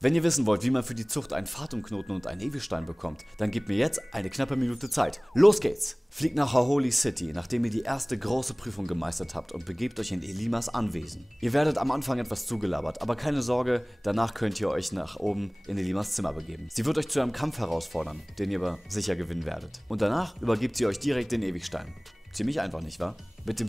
Wenn ihr wissen wollt, wie man für die Zucht einen Fatumknoten und einen Ewigstein bekommt, dann gebt mir jetzt eine knappe Minute Zeit. Los geht's! Fliegt nach Holy City, nachdem ihr die erste große Prüfung gemeistert habt und begebt euch in Elimas Anwesen. Ihr werdet am Anfang etwas zugelabert, aber keine Sorge, danach könnt ihr euch nach oben in Elimas Zimmer begeben. Sie wird euch zu einem Kampf herausfordern, den ihr aber sicher gewinnen werdet. Und danach übergibt sie euch direkt den Ewigstein. Ziemlich einfach, nicht wahr? Mit dem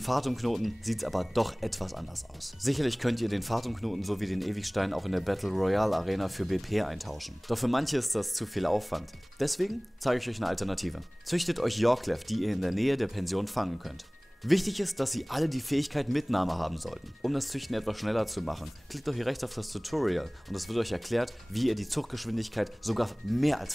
Fatumknoten sieht es aber doch etwas anders aus. Sicherlich könnt ihr den Fatumknoten sowie den Ewigstein auch in der Battle Royale Arena für BP eintauschen. Doch für manche ist das zu viel Aufwand. Deswegen zeige ich euch eine Alternative. Züchtet euch Yorklef, die ihr in der Nähe der Pension fangen könnt. Wichtig ist, dass sie alle die Fähigkeit Mitnahme haben sollten. Um das Züchten etwas schneller zu machen, klickt doch hier rechts auf das Tutorial und es wird euch erklärt, wie ihr die Zuchtgeschwindigkeit sogar mehr als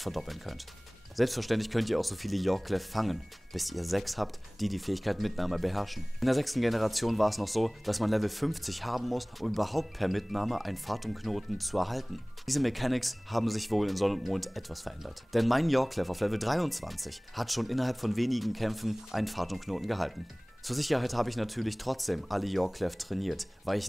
verdoppeln könnt. Selbstverständlich könnt ihr auch so viele Yorklef fangen, bis ihr 6 habt, die die Fähigkeit Mitnahme beherrschen. In der sechsten Generation war es noch so, dass man Level 50 haben muss, um überhaupt per Mitnahme einen Fatumknoten zu erhalten. Diese Mechanics haben sich wohl in Sonne und Mond etwas verändert. Denn mein Yorklef auf Level 23 hat schon innerhalb von wenigen Kämpfen einen Fatumknoten gehalten. Zur Sicherheit habe ich natürlich trotzdem alle Yorklef trainiert, weil ich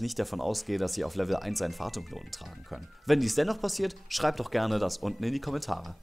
nicht davon ausgehe, dass sie auf Level 1 einen Fatumknoten tragen können. Wenn dies dennoch passiert, schreibt doch gerne das unten in die Kommentare.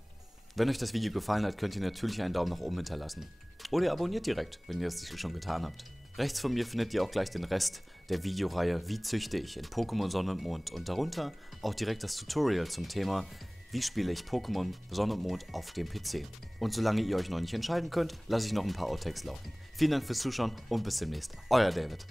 Wenn euch das Video gefallen hat, könnt ihr natürlich einen Daumen nach oben hinterlassen. Oder ihr abonniert direkt, wenn ihr es nicht schon getan habt. Rechts von mir findet ihr auch gleich den Rest der Videoreihe Wie züchte ich in Pokémon Sonne und Mond und darunter auch direkt das Tutorial zum Thema Wie spiele ich Pokémon Sonne und Mond auf dem PC. Und solange ihr euch noch nicht entscheiden könnt, lasse ich noch ein paar Outtakes laufen. Vielen Dank fürs Zuschauen und bis demnächst. Euer David.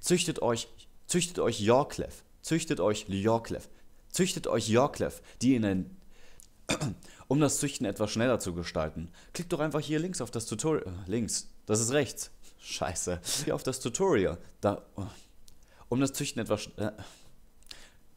Züchtet euch, züchtet euch Yorklef, züchtet euch Yorklef, züchtet euch Yorklef, die in ein um das Züchten etwas schneller zu gestalten, klickt doch einfach hier links auf das Tutorial. Äh, links, das ist rechts. Scheiße. Hier auf das Tutorial. Da. Oh. Um das Züchten etwas. Äh,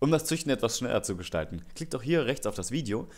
um das Züchten etwas schneller zu gestalten, klickt doch hier rechts auf das Video.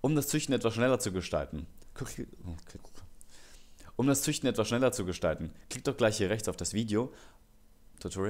Um das Züchten etwas schneller zu gestalten. Um das Züchten etwas schneller zu gestalten, klickt doch gleich hier rechts auf das Video. Tutorial.